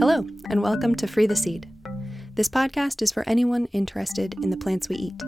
Hello, and welcome to Free the Seed. This podcast is for anyone interested in the plants we eat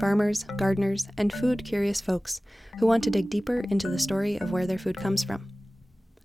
farmers, gardeners, and food curious folks who want to dig deeper into the story of where their food comes from.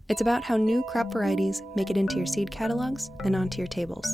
It's about how new crop varieties make it into your seed catalogs and onto your tables.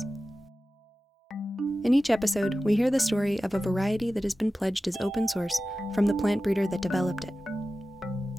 In each episode, we hear the story of a variety that has been pledged as open source from the plant breeder that developed it.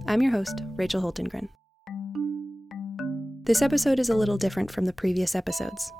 I'm your host, Rachel Hultengren. This episode is a little different from the previous episodes.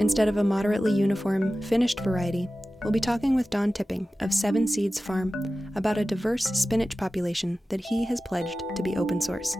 Instead of a moderately uniform, finished variety, we'll be talking with Don Tipping of Seven Seeds Farm about a diverse spinach population that he has pledged to be open source.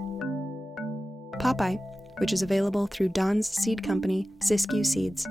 Popeye, which is available through Don's seed company, Siskiyou Seeds,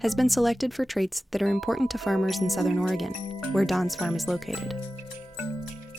has been selected for traits that are important to farmers in southern Oregon, where Don's farm is located.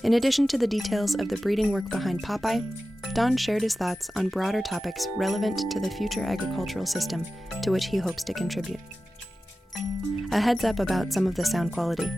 In addition to the details of the breeding work behind Popeye, Don shared his thoughts on broader topics relevant to the future agricultural system to which he hopes to contribute. A heads up about some of the sound quality.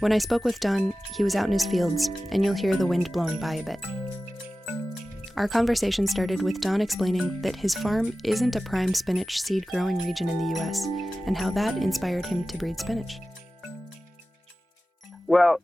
When I spoke with Don, he was out in his fields, and you'll hear the wind blowing by a bit. Our conversation started with Don explaining that his farm isn't a prime spinach seed growing region in the US, and how that inspired him to breed spinach. Well,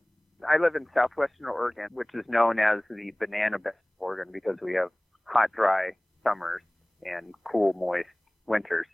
I live in southwestern Oregon, which is known as the banana belt Oregon because we have hot, dry summers and cool, moist winters.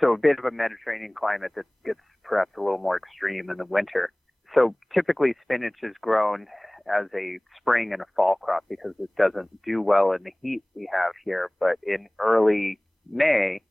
So a bit of a Mediterranean climate that gets perhaps a little more extreme in the winter. So typically spinach is grown as a spring and a fall crop because it doesn't do well in the heat we have here. But in early May,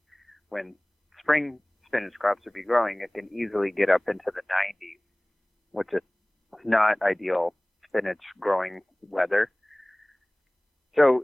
when spring spinach crops would be growing, it can easily get up into the 90s, which is not ideal spinach growing weather. So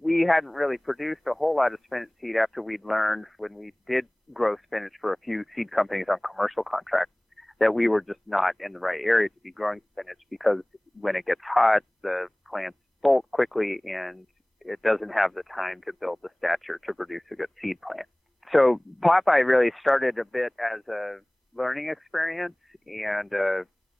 we hadn't really produced a whole lot of spinach seed after we'd learned when we did grow spinach for a few seed companies on commercial contracts that we were just not in the right area to be growing spinach because when it gets hot, the plants bolt quickly and it doesn't have the time to build the stature to produce a good seed plant. So Popeye really started a bit as a learning experience and a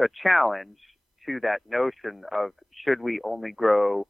a challenge to that notion of should we only grow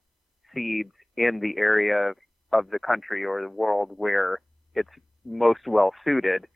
seeds in the area of the country or the world where it's most well suited,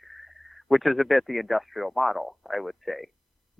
which is a bit the industrial model, I would say.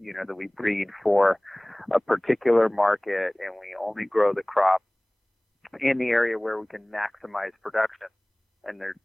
You know, that we breed for a particular market and we only grow the crop in the area where we can maximize production. And there's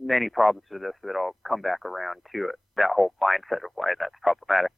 many problems with this that I'll come back around to it, that whole mindset of why that's problematic.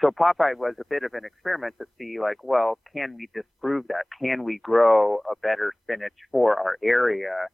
So Popeye was a bit of an experiment to see, like, well, can we disprove that? Can we grow a better spinach for our area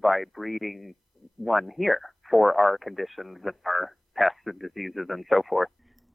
by breeding one here for our conditions and our pests and diseases and so forth?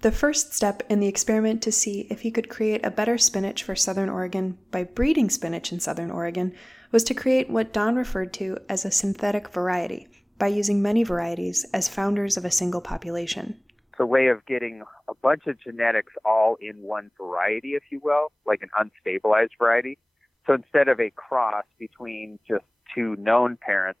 The first step in the experiment to see if he could create a better spinach for Southern Oregon by breeding spinach in Southern Oregon was to create what Don referred to as a synthetic variety by using many varieties as founders of a single population a way of getting a bunch of genetics all in one variety, if you will, like an unstabilized variety. So instead of a cross between just two known parents,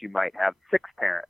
you might have six parents.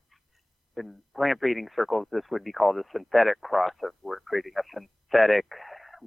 In plant breeding circles, this would be called a synthetic cross of we're creating a synthetic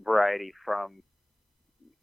variety from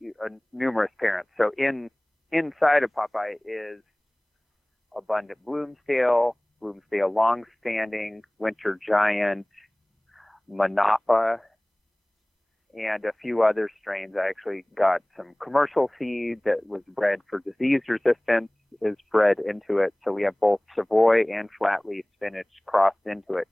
uh, numerous parents. So in inside of Popeye is abundant Bloomsdale, Bloomsdale longstanding, winter giant, Monopa, and a few other strains. I actually got some commercial seed that was bred for disease resistance is bred into it. So we have both Savoy and flatleaf spinach crossed into it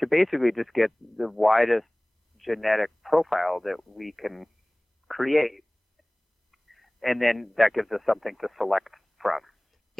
to basically just get the widest genetic profile that we can create. And then that gives us something to select from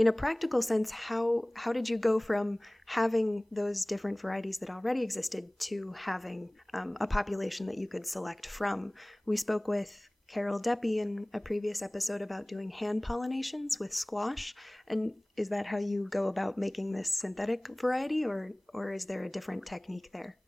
in a practical sense, how how did you go from having those different varieties that already existed to having um, a population that you could select from? We spoke with Carol Deppe in a previous episode about doing hand pollinations with squash, and is that how you go about making this synthetic variety, or or is there a different technique there?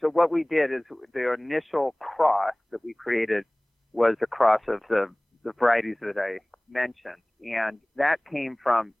So what we did is the initial cross that we created was a cross of the the varieties that I mentioned. And that came from,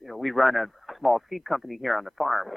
you know, we run a small seed company here on the farm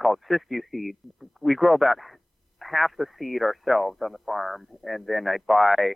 called Siskiyou Seed. We grow about half the seed ourselves on the farm, and then I buy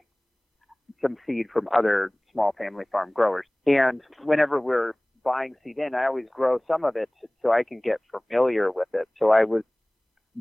some seed from other small family farm growers. And whenever we're buying seed in, I always grow some of it so I can get familiar with it. So I was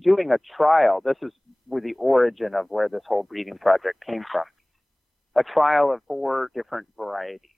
doing a trial. This is where the origin of where this whole breeding project came from. A trial of four different varieties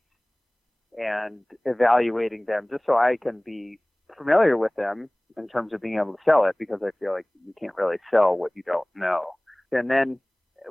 and evaluating them just so I can be familiar with them in terms of being able to sell it because I feel like you can't really sell what you don't know. And then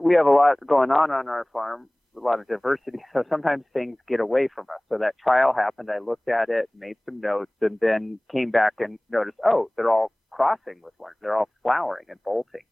we have a lot going on on our farm, a lot of diversity. So sometimes things get away from us. So that trial happened. I looked at it, made some notes, and then came back and noticed, oh, they're all crossing with one. They're all flowering and bolting.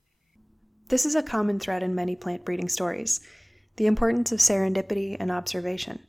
This is a common thread in many plant breeding stories the importance of serendipity and observation.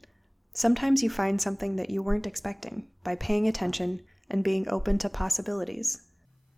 Sometimes you find something that you weren't expecting by paying attention and being open to possibilities.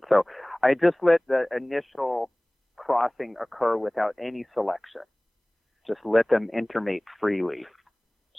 So I just let the initial crossing occur without any selection. Just let them intermate freely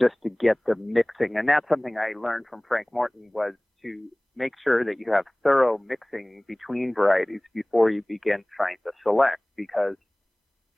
just to get the mixing. And that's something I learned from Frank Morton was to make sure that you have thorough mixing between varieties before you begin trying to select because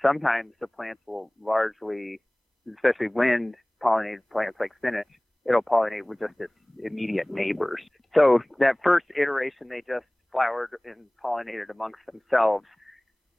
sometimes the plants will largely, especially wind pollinated plants like spinach, it'll pollinate with just its immediate neighbors. So that first iteration, they just flowered and pollinated amongst themselves.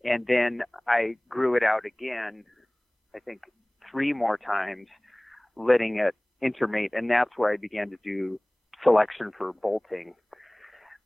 And then I grew it out again, I think three more times, letting it intermate. And that's where I began to do selection for bolting.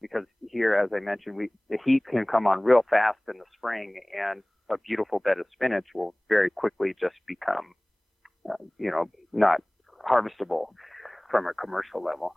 Because here, as I mentioned, we, the heat can come on real fast in the spring, and a beautiful bed of spinach will very quickly just become, uh, you know, not harvestable from a commercial level.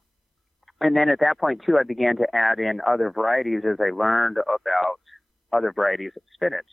And then at that point too, I began to add in other varieties as I learned about other varieties of spinach.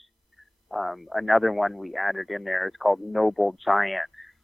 Um, another one we added in there is called Noble Giant,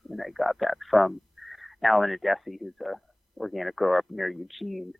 and I got that from Alan Adesi, who's a organic grower up near Eugene.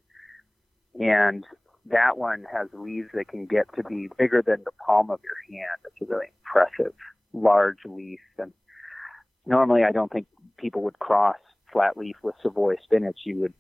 And that one has leaves that can get to be bigger than the palm of your hand. It's a really impressive, large leaf. And normally, I don't think people would cross flat leaf with Savoy spinach, you would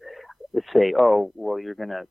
say, oh, well, you're going to,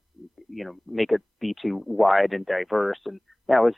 you know, make it be too wide and diverse. And that was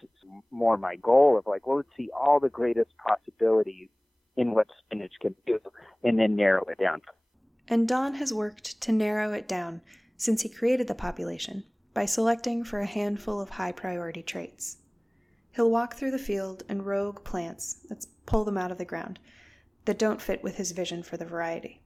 more my goal of like, well, let's see all the greatest possibilities in what spinach can do and then narrow it down. And Don has worked to narrow it down since he created the population by selecting for a handful of high priority traits. He'll walk through the field and rogue plants, let's pull them out of the ground, that don't fit with his vision for the variety.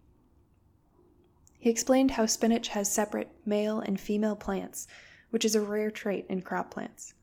He explained how spinach has separate male and female plants, which is a rare trait in crop plants.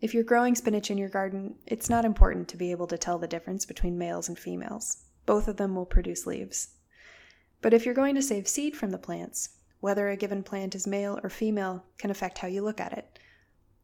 If you're growing spinach in your garden, it's not important to be able to tell the difference between males and females. Both of them will produce leaves. But if you're going to save seed from the plants, whether a given plant is male or female can affect how you look at it.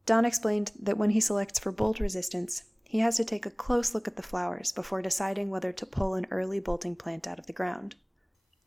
Don explained that when he selects for bolt resistance, he has to take a close look at the flowers before deciding whether to pull an early bolting plant out of the ground.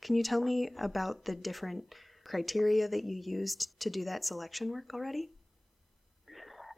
Can you tell me about the different criteria that you used to do that selection work already?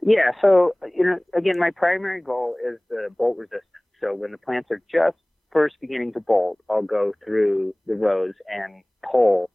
Yeah, so you know, again, my primary goal is the bolt resistance. So when the plants are just first beginning to bolt, I'll go through the rows and pull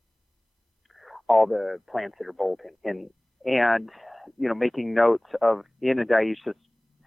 all the plants that are bolting, and and you know, making notes of in a dioecious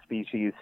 species,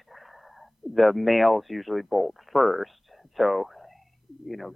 the males usually bolt first. So, you know,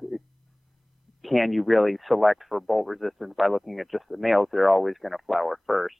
can you really select for bolt resistance by looking at just the males? They're always going to flower first.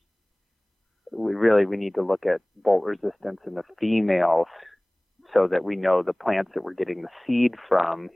We really we need to look at bolt resistance in the females so that we know the plants that we're getting the seed from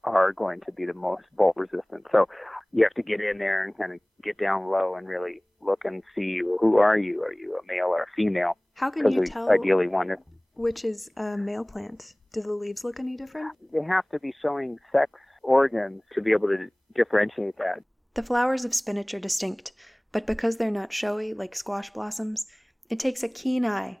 are going to be the most bolt resistant. So you have to get in there and kind of get down low and really look and see well, who are you? Are you a male or a female? How can you tell? Ideally, want which is a male plant. Do the leaves look any different? They have to be showing sex organs to be able to differentiate that. The flowers of spinach are distinct, but because they're not showy like squash blossoms, it takes a keen eye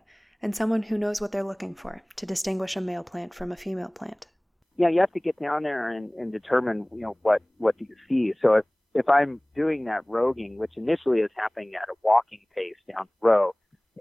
and someone who knows what they're looking for to distinguish a male plant from a female plant. Yeah, you have to get down there and, and determine, you know, what what do you see. So if if I'm doing that roguing, which initially is happening at a walking pace down the row,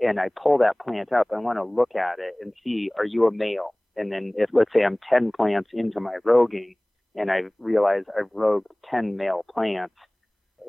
and I pull that plant up, I want to look at it and see, are you a male? And then if let's say I'm 10 plants into my roguing, and I realize I've rogued 10 male plants,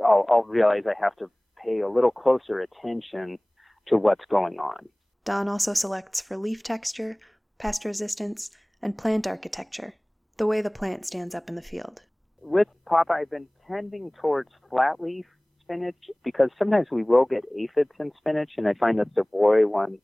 I'll, I'll realize I have to pay a little closer attention to what's going on. Don also selects for leaf texture, pest resistance, and plant architecture, the way the plant stands up in the field. With Popeye, I've been tending towards flat leaf spinach because sometimes we will get aphids in spinach, and I find that the Savoy ones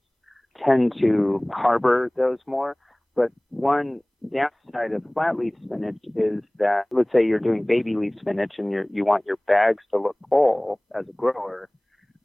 tend to harbor those more. But one downside of flat leaf spinach is that, let's say you're doing baby leaf spinach and you you want your bags to look full as a grower.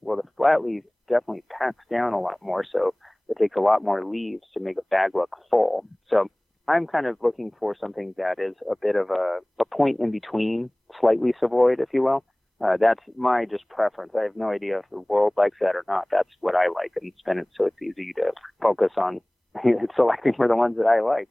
Well, the flat leaf definitely packs down a lot more, so it takes a lot more leaves to make a bag look full. So I'm kind of looking for something that is a bit of a, a point in between, slightly Savoyed, if you will. Uh, that's my just preference. I have no idea if the world likes that or not. That's what I like in spinach, so it's easy to focus on selecting for the ones that I like.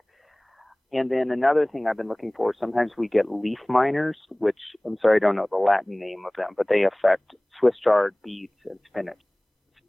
And then another thing I've been looking for, sometimes we get leaf miners, which I'm sorry, I don't know the Latin name of them, but they affect Swiss chard, beets, and spinach.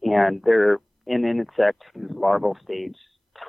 And they're an insect whose larval stage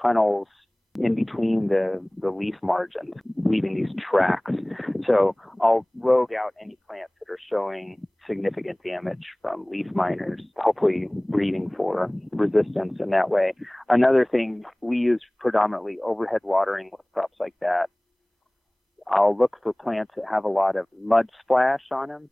tunnels in between the, the leaf margins, leaving these tracks. So I'll rogue out any plants that are showing significant damage from leaf miners, hopefully breeding for resistance in that way. Another thing we use predominantly overhead watering with crops like that. I'll look for plants that have a lot of mud splash on them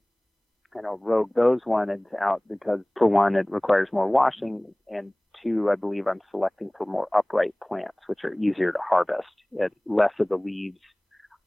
and I'll rogue those ones out because for one it requires more washing and two I believe I'm selecting for more upright plants which are easier to harvest. It, less of the leaves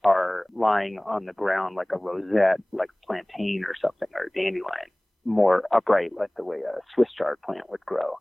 are lying on the ground like a rosette, like plantain or something, or dandelion, more upright like the way a Swiss chard plant would grow.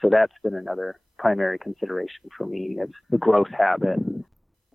So that's been another primary consideration for me is the growth habit.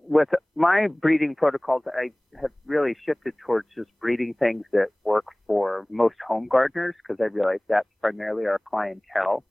With my breeding protocols, I have really shifted towards just breeding things that work for most home gardeners because I realize that's primarily our clientele.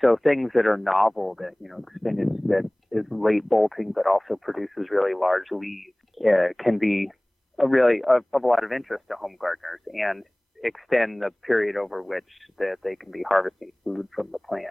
So things that are novel that, you know, spinach that is late bolting but also produces really large leaves uh, can be a really of, of a lot of interest to home gardeners and extend the period over which that they can be harvesting food from the plant.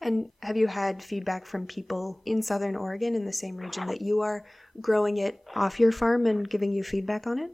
And have you had feedback from people in Southern Oregon in the same region that you are growing it off your farm and giving you feedback on it?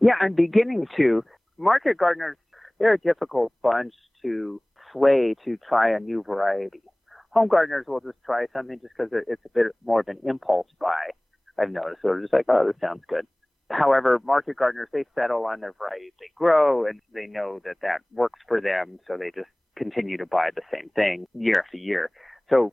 Yeah, I'm beginning to. Market gardeners, they're a difficult bunch to sway to try a new variety. Home gardeners will just try something just because it's a bit more of an impulse buy. I've noticed. So they're just like, oh, this sounds good. However, market gardeners, they settle on their variety they grow and they know that that works for them. So they just continue to buy the same thing year after year. So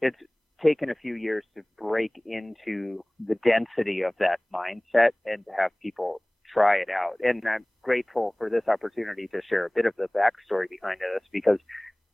it's taken a few years to break into the density of that mindset and to have people try it out. And I'm grateful for this opportunity to share a bit of the backstory behind this because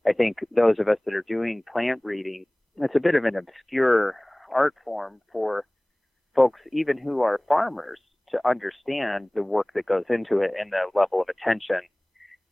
I think those of us that are doing plant breeding, it's a bit of an obscure art form for folks, even who are farmers, to understand the work that goes into it and the level of attention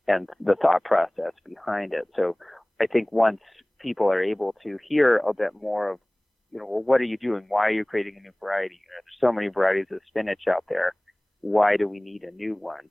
and the thought process behind it. So I think once people are able to hear a bit more of, you know, well, what are you doing? Why are you creating a new variety? You know, there's so many varieties of spinach out there. Why do we need a new one?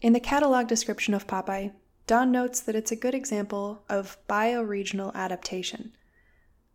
In the catalog description of Popeye, Don notes that it's a good example of bioregional adaptation.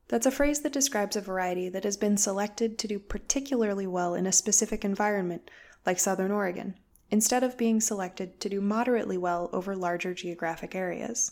That's a phrase that describes a variety that has been selected to do particularly well in a specific environment, like southern Oregon, instead of being selected to do moderately well over larger geographic areas.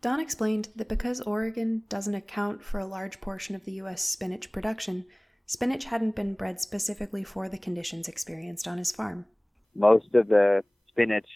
Don explained that because Oregon doesn't account for a large portion of the U.S. spinach production, spinach hadn't been bred specifically for the conditions experienced on his farm. Most of the spinach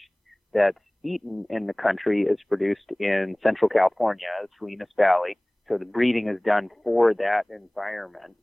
that's eaten in the country is produced in Central California, Salinas Valley, so the breeding is done for that environment,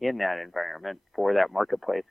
in that environment, for that marketplace.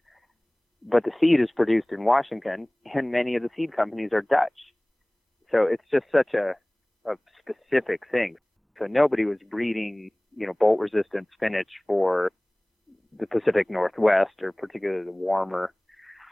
But the seed is produced in Washington, and many of the seed companies are Dutch. So it's just such a, a specific thing. So nobody was breeding, you know, bolt resistant spinach for the Pacific Northwest or particularly the warmer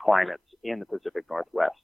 climates in the Pacific Northwest.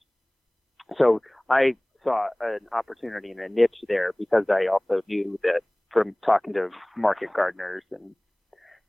So I saw an opportunity and a niche there because I also knew that from talking to market gardeners and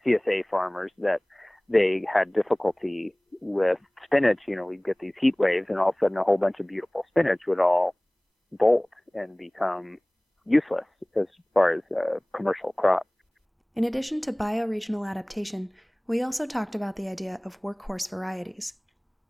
CSA farmers that they had difficulty with spinach. You know, we'd get these heat waves, and all of a sudden, a whole bunch of beautiful spinach would all bolt and become useless as far as a commercial crop. In addition to bioregional adaptation, we also talked about the idea of workhorse varieties.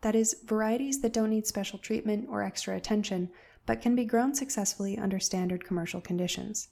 That is, varieties that don't need special treatment or extra attention, but can be grown successfully under standard commercial conditions.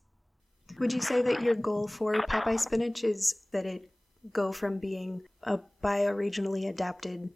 Would you say that your goal for Popeye spinach is that it go from being a bioregionally adapted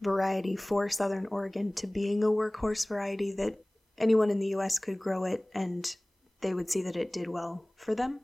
variety for Southern Oregon to being a workhorse variety that anyone in the US could grow it and they would see that it did well for them?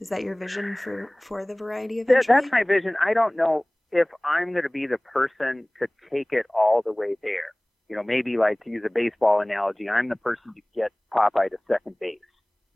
Is that your vision for, for the variety eventually? That's my vision. I don't know if I'm going to be the person to take it all the way there. You know, maybe like to use a baseball analogy, I'm the person to get Popeye to second base.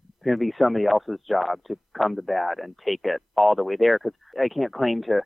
It's going to be somebody else's job to come to bat and take it all the way there because I can't claim to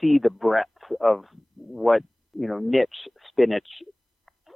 see the breadth of what, you know, niche spinach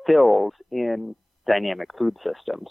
fills in dynamic food systems.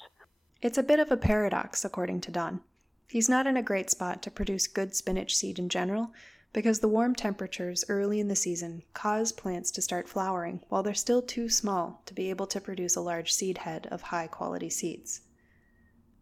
It's a bit of a paradox, according to Don. He's not in a great spot to produce good spinach seed in general because the warm temperatures early in the season cause plants to start flowering while they're still too small to be able to produce a large seed head of high quality seeds.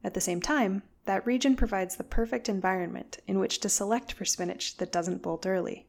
At the same time, that region provides the perfect environment in which to select for spinach that doesn't bolt early.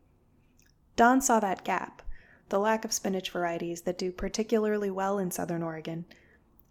Don saw that gap, the lack of spinach varieties that do particularly well in southern Oregon,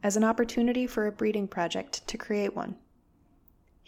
as an opportunity for a breeding project to create one.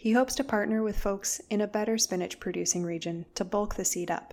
He hopes to partner with folks in a better spinach producing region to bulk the seed up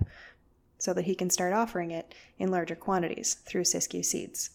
so that he can start offering it in larger quantities through Siskiyou Seeds.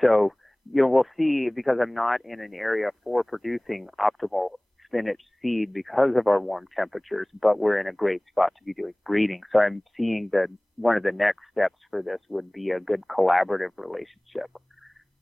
So, you know, we'll see because I'm not in an area for producing optimal spinach seed because of our warm temperatures, but we're in a great spot to be doing breeding. So I'm seeing that one of the next steps for this would be a good collaborative relationship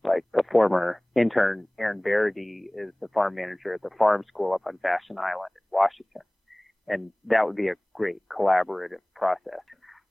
like the former intern Aaron Verity is the farm manager at the farm school up on Vashon Island in Washington. And that would be a great collaborative process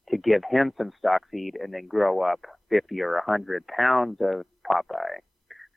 to give him some stock seed and then grow up 50 or 100 pounds of Popeye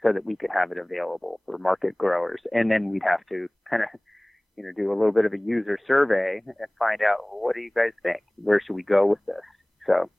so that we could have it available for market growers. And then we'd have to kind of, you know, do a little bit of a user survey and find out well, what do you guys think? Where should we go with this? So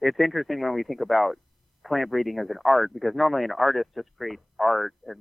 it's interesting when we think about plant breeding as an art because normally an artist just creates art and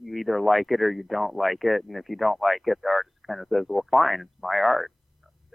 you either like it or you don't like it. And if you don't like it, the artist kind of says, well, fine, it's my art.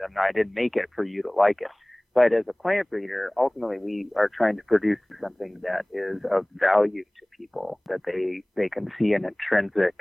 And I didn't make it for you to like it. But as a plant breeder, ultimately we are trying to produce something that is of value to people, that they, they can see an intrinsic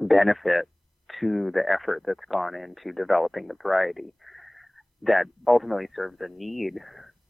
benefit to the effort that's gone into developing the variety that ultimately serves a need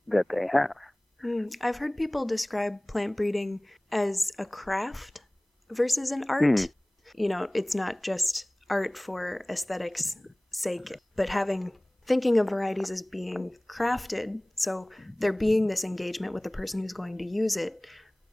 that they have. Mm, I've heard people describe plant breeding as a craft versus an art. Mm. You know, it's not just art for aesthetics' sake, but having thinking of varieties as being crafted. So there being this engagement with the person who's going to use it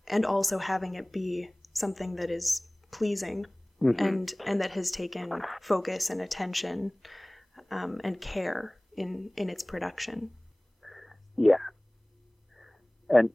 and also having it be something that is pleasing mm-hmm. and and that has taken focus and attention um, and care in in its production. Yeah, and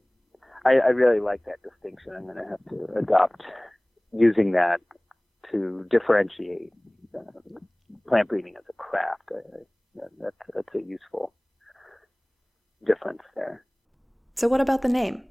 I, I really like that distinction. I'm going to have to adopt using that to differentiate uh, plant breeding as a craft. I, I, that's, that's a useful difference there. So, what about the name?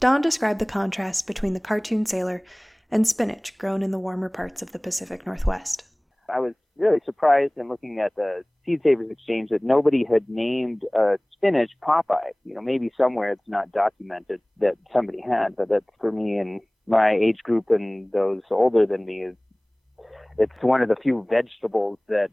Don described the contrast between the cartoon sailor and spinach grown in the warmer parts of the Pacific Northwest. I was really surprised in looking at the Seed Savers Exchange that nobody had named uh, spinach Popeye. You know, maybe somewhere it's not documented that somebody had, but that's for me and my age group and those older than me is it's one of the few vegetables that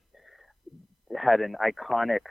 had an iconic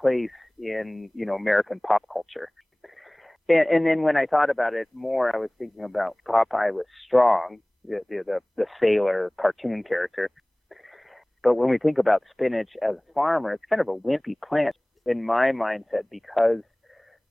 place in you know American pop culture. And, and then when I thought about it more, I was thinking about Popeye was strong, the the, the sailor cartoon character, but when we think about spinach as a farmer, it's kind of a wimpy plant in my mindset because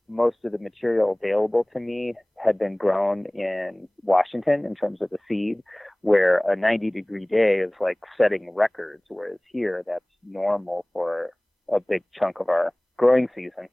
most of the material available to me had been grown in Washington in terms of the seed, where a 90 degree day is like setting records, whereas here that's normal for a big chunk of our growing season.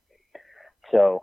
So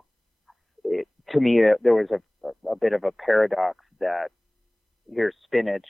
it, to me, there was a, a bit of a paradox that here's spinach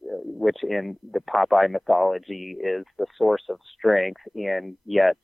which in the Popeye mythology is the source of strength, and yet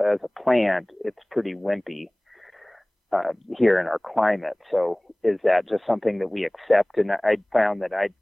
as a plant, it's pretty wimpy uh, here in our climate. So, is that just something that we accept? And I found that I'd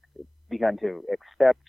begun to accept,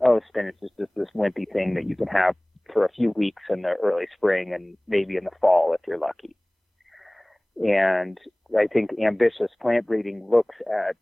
oh, spinach is just this wimpy thing that you can have for a few weeks in the early spring and maybe in the fall if you're lucky. And I think ambitious plant breeding looks at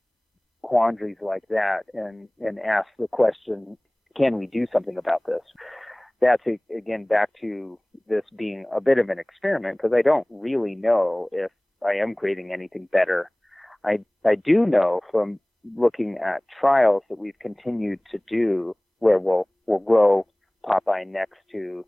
quandaries like that and and ask the question, can we do something about this? That's again back to this being a bit of an experiment because I don't really know if I am creating anything better. I I do know from looking at trials that we've continued to do where we'll we'll grow Popeye next to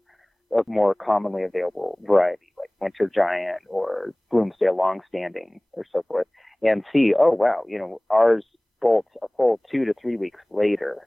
a more commonly available variety like Winter Giant or Bloomsdale Longstanding or so forth, and see, oh wow, you know, ours bolts a full two to three weeks later.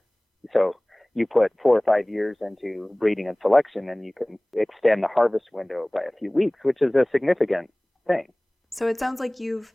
So you put four or five years into breeding and selection, and you can extend the harvest window by a few weeks, which is a significant thing. So it sounds like you've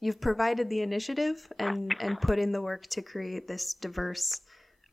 you've provided the initiative and and put in the work to create this diverse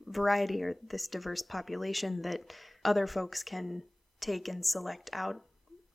variety or this diverse population that other folks can take and select out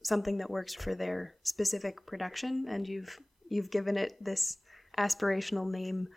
something that works for their specific production and you've you've given it this aspirational name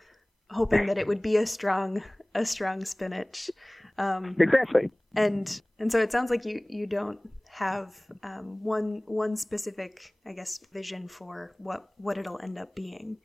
hoping that it would be a strong a strong spinach um, exactly and and so it sounds like you you don't have um, one one specific i guess vision for what what it'll end up being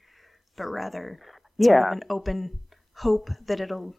but rather yeah. an open hope that it'll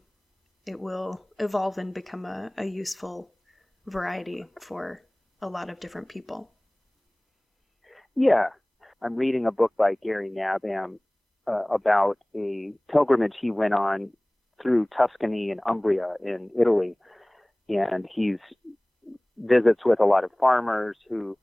it will evolve and become a, a useful variety for a lot of different people. Yeah. I'm reading a book by Gary Nabhan uh, about a pilgrimage he went on through Tuscany and Umbria in Italy. And he's visits with a lot of farmers who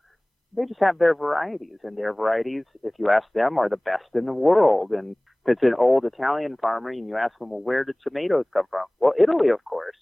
they just have their varieties and their varieties if you ask them are the best in the world and if it's an old italian farmer and you ask them well where did tomatoes come from well italy of course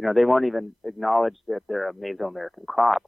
you know, they won't even acknowledge that they're a Mesoamerican crop.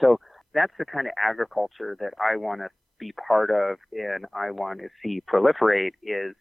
So that's the kind of agriculture that I want to be part of and I want to see proliferate is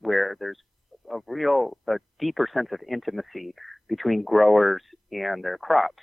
where there's a real, a deeper sense of intimacy between growers and their crops.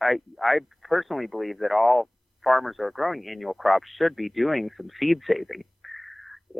I, I personally believe that all farmers who are growing annual crops should be doing some seed saving.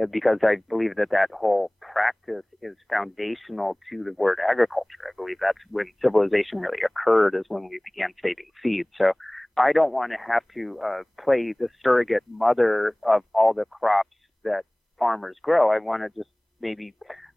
Uh, because I believe that that whole practice is foundational to the word agriculture. I believe that's when civilization really occurred, is when we began saving seeds. So I don't want to have to uh, play the surrogate mother of all the crops that farmers grow. I want to just maybe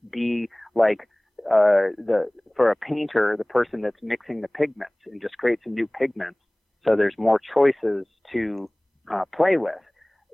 be like uh, the for a painter, the person that's mixing the pigments and just create some new pigments. So there's more choices to uh, play with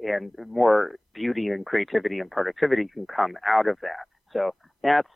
and more beauty and creativity and productivity can come out of that. So that's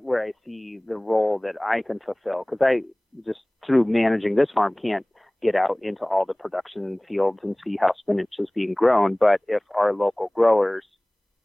where I see the role that I can fulfill because I just through managing this farm can't get out into all the production fields and see how spinach is being grown. But if our local growers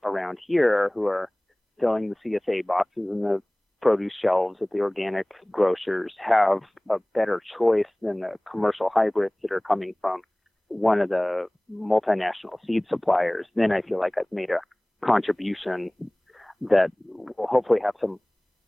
around here who are filling the CSA boxes and the produce shelves at the organic grocers have a better choice than the commercial hybrids that are coming from one of the multinational seed suppliers, then I feel like I've made a contribution that will hopefully have some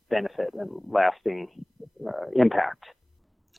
benefit and lasting uh, impact.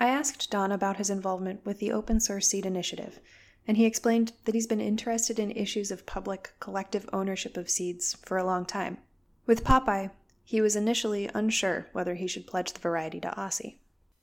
I asked Don about his involvement with the Open Source Seed Initiative, and he explained that he's been interested in issues of public collective ownership of seeds for a long time. With Popeye, he was initially unsure whether he should pledge the variety to OSSI.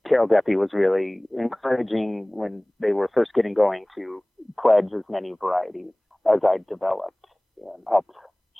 Carol Deppe was really encouraging when they were first getting going to pledge as many varieties as I'd developed and helped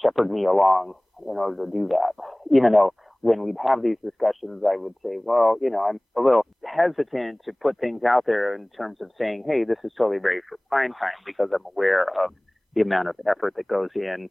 shepherd me along in order to do that. Even though when we'd have these discussions, I would say, well, you know, I'm a little hesitant to put things out there in terms of saying, hey, this is totally ready for prime time because I'm aware of the amount of effort that goes in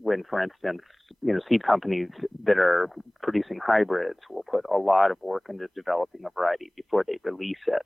when, for instance, you know, seed companies that are producing hybrids will put a lot of work into developing a variety before they release it.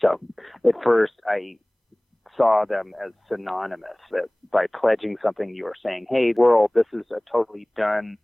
So at first, I saw them as synonymous that by pledging something, you are saying, hey, world, this is a totally done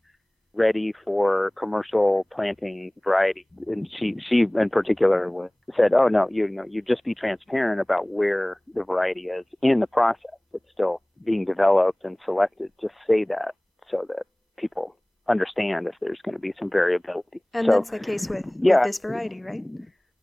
ready for commercial planting variety. And she, she in particular said, oh no, you know, you just be transparent about where the variety is in the process. It's still being developed and selected. Just say that so that people understand if there's going to be some variability. And so, that's the case with, yeah, with this variety, right?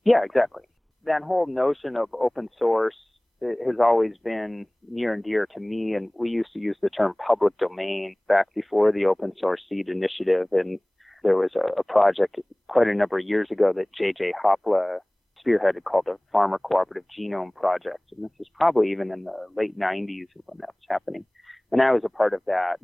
Yeah, exactly. That whole notion of open source has always been near and dear to me. And we used to use the term public domain back before the open source seed initiative. And there was a, a project quite a number of years ago that J.J. Haapala spearheaded called the Farmer Cooperative Genome Project. And this was probably even in the late 90s when that was happening. And I was a part of that.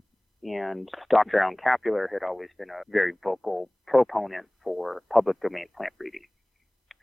And Dr. Alan Kapuler had always been a very vocal proponent for public domain plant breeding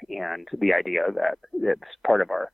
and the idea that it's part of our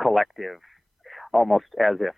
collective, almost as if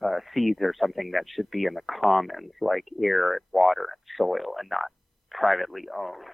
uh, seeds are something that should be in the commons, like air and water and soil, and not privately owned.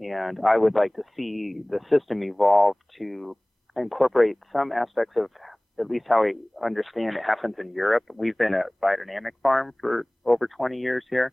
And I would like to see the system evolve to incorporate some aspects of at least how I understand it happens in Europe. We've been a biodynamic farm for over 20 years here.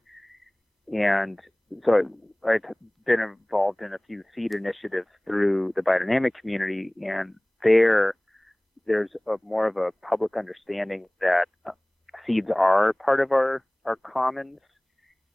And so I've been involved in a few seed initiatives through the biodynamic community. And there, there's a, more of a public understanding that uh, seeds are part of our, our commons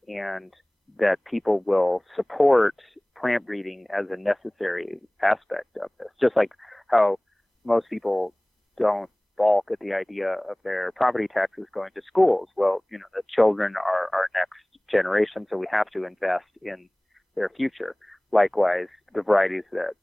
and that people will support plant breeding as a necessary aspect of this. Just like how most people don't balk at the idea of their property taxes going to schools. Well, you know, the children are our next generation, so we have to invest in their future. Likewise, the varieties that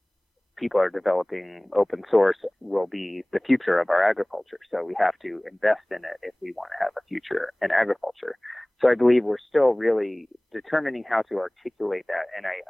people are developing open source will be the future of our agriculture. So we have to invest in it if we want to have a future in agriculture. So I believe we're still really determining how to articulate that. And I,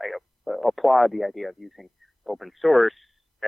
I applaud the idea of using open source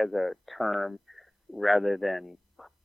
as a term rather than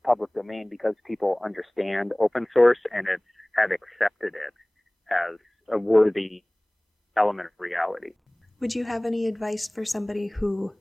public domain because people understand open source and have accepted it as a worthy element of reality. Would you have any advice for somebody who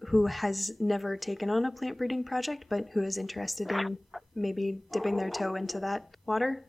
who has never taken on a plant breeding project but who is interested in maybe dipping their toe into that water?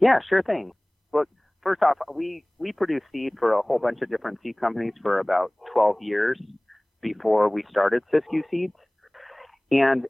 Yeah, sure thing. Look, first off, we we produce seed for a whole bunch of different seed companies for about 12 years before we started Siskiyou Seeds. And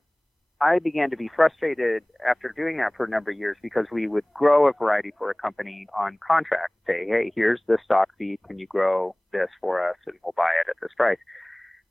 I began to be frustrated after doing that for a number of years because we would grow a variety for a company on contract. Say, hey, here's the stock seed. Can you grow this for us? And we'll buy it at this price.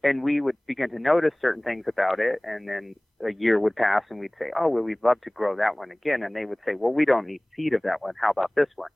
And we would begin to notice certain things about it. And then a year would pass and we'd say, oh, well, we'd love to grow that one again. And they would say, well, we don't need seed of that one. How about this one?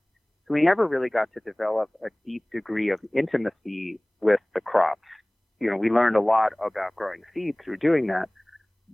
So we never really got to develop a deep degree of intimacy with the crops. You know, we learned a lot about growing seed through doing that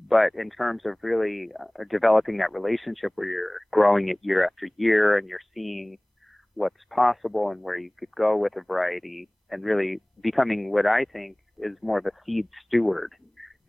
but in terms of really uh, developing that relationship where you're growing it year after year and you're seeing what's possible and where you could go with a variety and really becoming what I think is more of a seed steward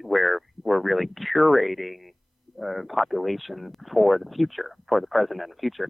where we're really curating a population for the future, for the present and the future.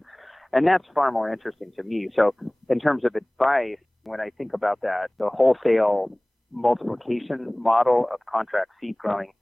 And that's far more interesting to me. So in terms of advice, when I think about that, the wholesale multiplication model of contract seed growing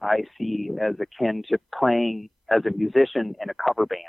I see as akin to playing as a musician in a cover band,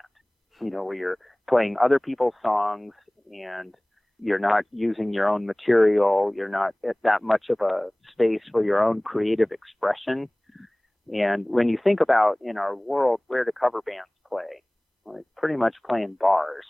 you know, where you're playing other people's songs and you're not using your own material, you're not at that much of a space for your own creative expression. And when you think about in our world, where do cover bands play? Well, pretty much play in bars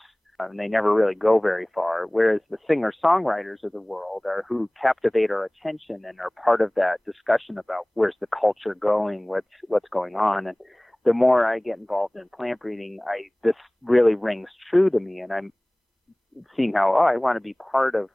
and they never really go very far. Whereas the singer songwriters of the world are who captivate our attention and are part of that discussion about where's the culture going, what's what's going on. And the more I get involved in plant breeding, I this really rings true to me, and I'm seeing how oh I want to be part of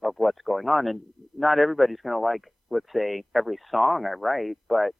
of what's going on. And not everybody's going to like, let's say, every song I write, but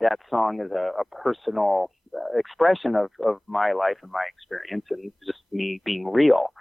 that song is a, a personal uh, expression of, of my life and my experience and just me being real.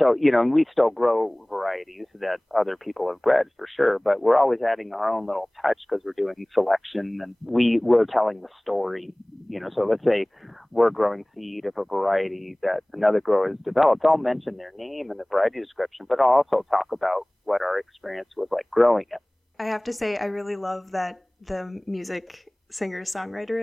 So, you know, and we still grow varieties that other people have bred for sure, but we're always adding our own little touch because we're doing selection and we, we're telling the story, you know. So let's say we're growing seed of a variety that another grower has developed. I'll mention their name and the variety description, but I'll also talk about what our experience was like growing it. I have to say, I really love that the music singer songwriter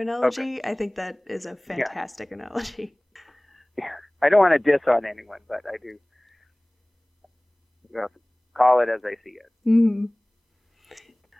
analogy. Okay. I think that is a fantastic yeah. analogy. Yeah. I don't want to diss on anyone, but I do you know, call it as I see it. Mm-hmm.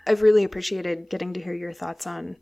I've really appreciated getting to hear your thoughts on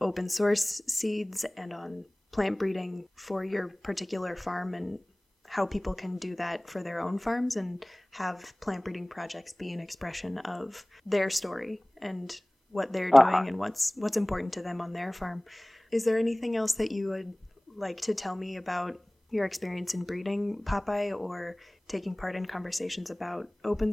open source seeds and on plant breeding for your particular farm and how people can do that for their own farms and have plant breeding projects be an expression of their story and what they're uh-huh. doing and what's what's important to them on their farm. Is there anything else that you would like to tell me about your experience in breeding Popeye or taking part in conversations about open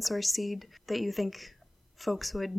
source seed that you think folks would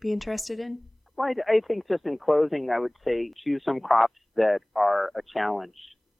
be interested in? Well, I, think just in closing, I would say choose some crops that are a challenge,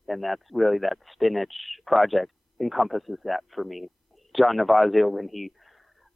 and that's really that spinach project encompasses that for me. John Navazio, when he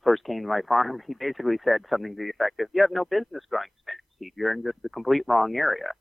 first came to my farm, he basically said something to the effect of, "You have no business growing spinach seed. You're in just the complete wrong area."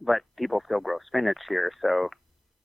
but people still grow spinach here. So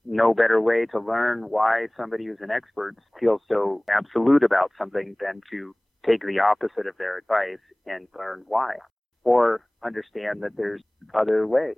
no better way to learn why somebody who's an expert feels so absolute about something than to take the opposite of their advice and learn why or understand that there's other ways.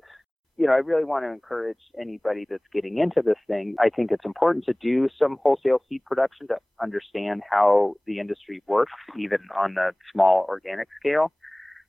You know, I really want to encourage anybody that's getting into this thing. I think it's important to do some wholesale seed production to understand how the industry works, even on the small organic scale,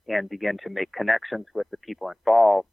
and begin to make connections with the people involved.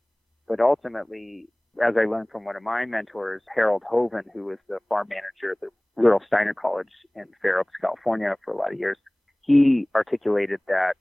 But ultimately, as I learned from one of my mentors, Harald Hoven, who was the farm manager at the Rudolf Steiner College in Fair Oaks, California for a lot of years, he articulated that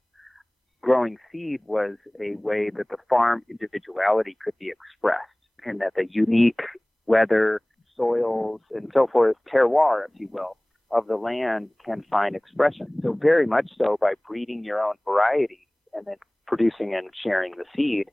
growing seed was a way that the farm individuality could be expressed and that the unique weather, soils, and so forth, terroir, if you will, of the land can find expression. So very much so by breeding your own variety and then producing and sharing the seed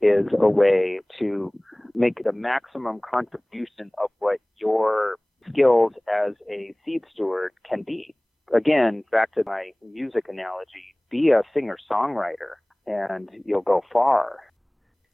is a way to make the maximum contribution of what your skills as a seed steward can be. Again, back to my music analogy, be a singer songwriter and you'll go far.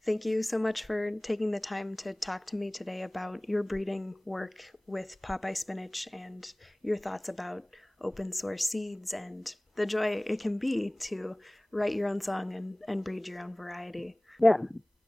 Thank you so much for taking the time to talk to me today about your breeding work with Popeye Spinach and your thoughts about open source seeds and the joy it can be to write your own song and, and breed your own variety. Yeah.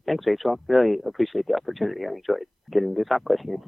Thanks, Rachel. Really appreciate the opportunity. I enjoyed getting to talk with you.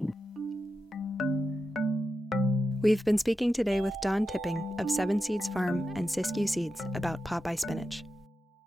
We've been speaking today with Don Tipping of Seven Seeds Farm and Siskiyou Seeds about Popeye spinach.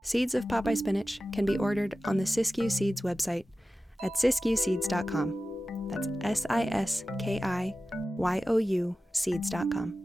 Seeds of Popeye spinach can be ordered on the Siskiyou Seeds website at siskiyouseeds.com. That's S I S K I Y O U seeds.com.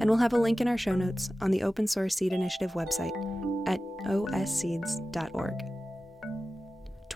And we'll have a link in our show notes on the Open Source Seed Initiative website at osseeds.org.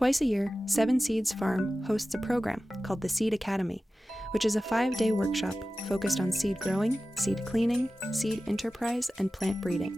Twice a year, Seven Seeds Farm hosts a program called the Seed Academy which is a five day workshop focused on seed growing, seed cleaning, seed enterprise, and plant breeding.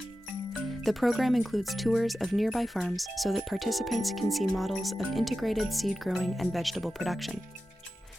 The program includes tours of nearby farms so that participants can see models of integrated seed growing and vegetable production.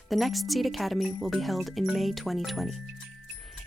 The next Seed Academy will be held in May 2020.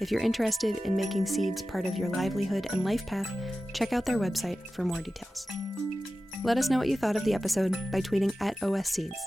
If you're interested in making seeds part of your livelihood and life path, check out their website for more details. Let us know what you thought of the episode by tweeting at OS Seeds.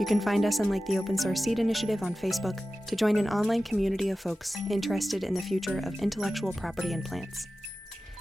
You can find us on like the Open Source Seed Initiative on Facebook to join an online community of folks interested in the future of intellectual property and plants.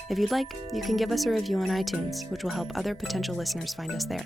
If you'd like, you can give us a review on iTunes, which will help other potential listeners find us there.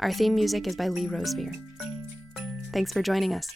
Our theme music is by Lee Rosevere. Thanks for joining us.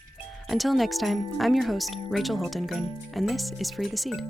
Until next time, I'm your host, Rachel Hultengren, and this is Free the Seed.